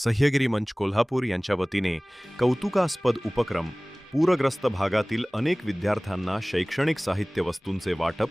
सह्यगिरी मंच कोल्हापूर यांच्या वतीने कौतुकास्पद उपक्रम पूरग्रस्त भागातील अनेक विद्यार्थ्यांना शैक्षणिक साहित्य वस्तूंचे वाटप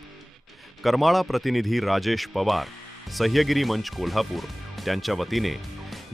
करमाळा प्रतिनिधी राजेश पवार सह्यगिरी मंच कोल्हापूर त्यांच्या वतीने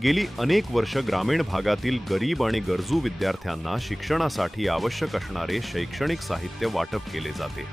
गेली अनेक वर्ष ग्रामीण भागातील गरीब आणि गरजू विद्यार्थ्यांना शिक्षणासाठी आवश्यक असणारे शैक्षणिक साहित्य वाटप केले जाते.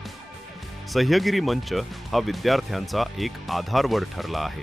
सह्यगिरी मंच हा विद्यार्थ्यांचा एक आधारवड ठरला आहे.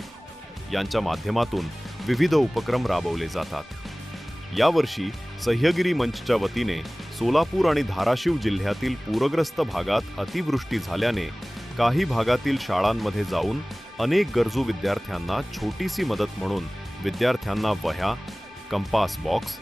यांच्या माध्यमातून विविध उपक्रम राबवले जातात. यावर्षी सह्यगिरी मंचच्या वतीने सोलापूर आणि धाराशिव जिल्ह्यातील पूरग्रस्त भागात अतिवृष्टी झाल्याने काही भागातील शाळांमध्ये जाऊन अनेक गरजू विद्यार्थ्यांना छोटीशी मदत म्हणून विद्यार्थ्यांना वह्या कंपास बॉक्स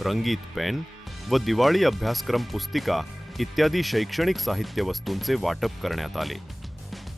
रंगीत पेन व दिवाळी अभ्यासक्रम पुस्तिका इत्यादी शैक्षणिक साहित्य वस्तूंचे वाटप करण्यात आले.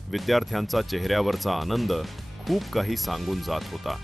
विद्यार्थ्यांचा चेहऱ्यावरचा आनंद खूप काही सांगून जात होता.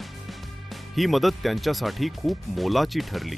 ही मदत त्यांच्यासाठी खूप मोलाची ठरली.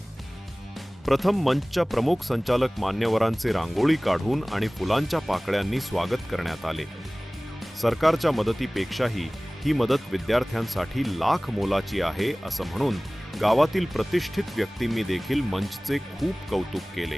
प्रथम मंचच्या प्रमुख संचालक मान्यवरांचे रांगोळी काढून आणि फुलांच्या पाकळ्यांनी स्वागत करण्यात आले. सरकारच्या मदतीपेक्षाही ही मदत विद्यार्थ्यांसाठी लाख मोलाची आहे असं म्हणून गावातील प्रतिष्ठित व्यक्तींनी देखील मंचचे खूप कौतुक केले.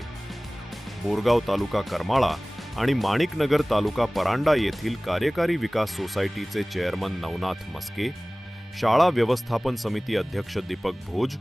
बोरगाव तालुका करमाळा आणि माणिकनगर तालुका परांडा येथील कार्यकारी विकास सोसायटीचे चेअरमन नवनाथ मस्के शाळा व्यवस्थापन समिती अध्यक्ष दीपक भोज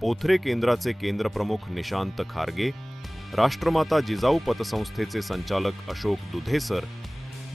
पोथरे केंद्राचे केंद्रप्रमुख निशांत खारगे राष्ट्रमाता जिजाऊ पतसंस्थेचे संचालक अशोक दुधेसर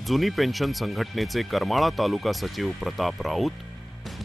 जुनी पेन्शन संघटनेचे करमाळा तालुका सचिव प्रताप राऊत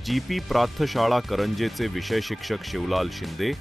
जी पी प्राथशाळा करंजेचे विषय शिक्षक शिवलाल शिंदे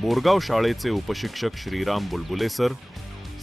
बोरगाव शाळेचे उपशिक्षक श्रीराम बुलबुले सर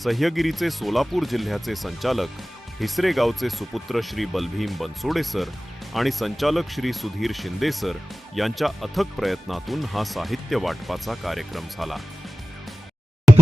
सह्यगिरीचे सोलापूर जिल्ह्याचे संचालक हिसरेगावचे सुपुत्र श्री बलभीम बनसोडे सर आणि संचालक श्री सुधीर शिंदे सर यांच्या अथक प्रयत्नातून हा साहित्य वाटपाचा कार्यक्रम झाला.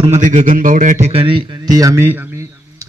मध्ये गगनबावड या ठिकाणी ती आम्ही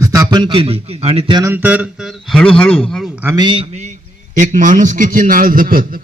स्थापन केली. आणि त्यानंतर हळूहळू आम्ही एक माणुसकीची नाळ जपत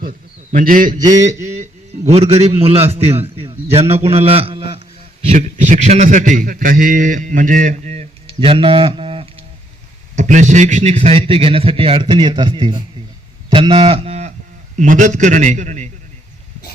म्हणजे जे गोरगरीब मुलं असतील ज्यांना कोणाला शिक्षणासाठी काही म्हणजे ज्यांना आपले शैक्षणिक साहित्य घेण्यासाठी अडचणी येत असतील त्यांना मदत करणे.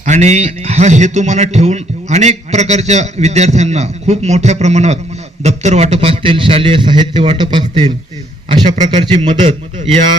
आणि हा हेतू मला ठेवून अनेक प्रकारच्या विद्यार्थ्यांना खूप मोठ्या प्रमाणात दप्तर वाटप असतील शालेय साहित्य वाटप असतील अशा प्रकारची मदत या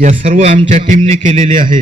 या सर्व आमच्या टीमने केलेली आहे.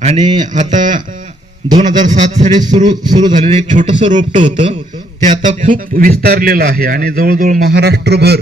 आणि आता दोन हजार सात साली सुरू सुरू झालेलं एक छोटस रोपट होतं. ते आता खूप विस्तारलेलं आहे. आणि जवळजवळ महाराष्ट्रभर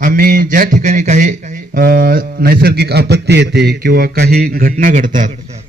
आम्ही ज्या ठिकाणी काही नैसर्गिक आपत्ती येते किंवा काही घटना घडतात.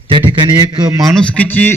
त्या ठिकाणी एक माणुसकीची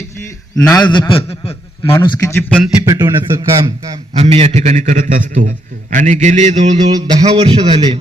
नाळ जपत माणुसकीची पंथी पेटवण्याचं काम आम्ही या ठिकाणी करत असतो. आणि गेले जवळजवळ दहा वर्ष झाले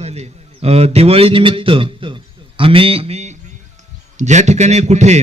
दिवाळी निमित्त आम्ही ज्या ठिकाणी कुठे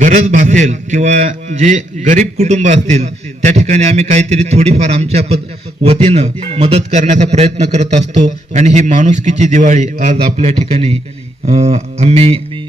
गरज भासेल किंवा जे गरीब कुटुंब असतील त्या ठिकाणी आम्ही काहीतरी थोडीफार आमच्या वतीनं मदत करण्याचा प्रयत्न करत असतो. आणि ही माणुसकीची दिवाळी आज आपल्या ठिकाणी आम्ही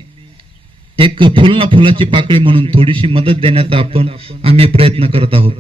एक फुल ना फुलाची पाकळी म्हणून थोडीशी मदत देण्याचा आपण आम्ही प्रयत्न करत आहोत.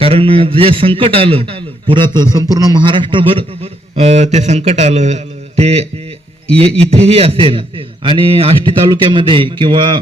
कारण जे संकट आलं पुराचं संपूर्ण महाराष्ट्रभर ते संकट आलं ते इथेही असेल. आणि आष्टी तालुक्यामध्ये किंवा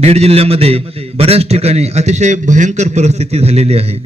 बीड जिल्ह्यामध्ये बऱ्याच ठिकाणी अतिशय भयंकर परिस्थिती झालेली आहे.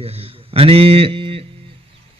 आणि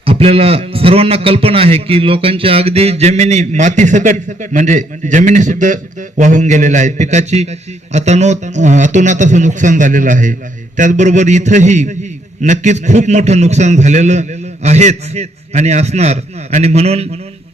आपल्याला सर्वांना कल्पना आहे की लोकांच्या अगदी जमिनी माती सकट म्हणजे जमिनी सुद्धा वाहून गेलेल्या आहेत. पिकाची अतनो अतोनात असं नुकसान झालेलं आहे. त्याचबरोबर इथंही नक्कीच खूप मोठं नुकसान झालेलं आहेच आणि असणार. आणि म्हणून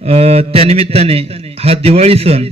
त्यानिमित्ताने त्या निमित्ताने हा दिवाळी सण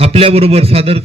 आपल्या बरोबर सादर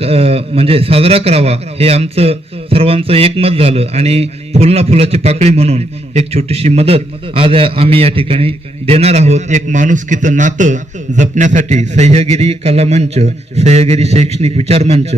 म्हणजे साजरा करावा हे आमचं सर्वांचं एकमत झालं आणि फुलना फुलाची पाकळी म्हणून एक छोटीशी मदत आज आम्ही या ठिकाणी देणार आहोत. एक माणुसकीचं नातं जपण्यासाठी सह्यगिरी कला मंच सह्यगिरी शैक्षणिक विचार मंच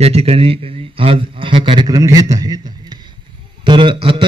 या ठिकाणी आज हा कार्यक्रम घेत आहे. तर आता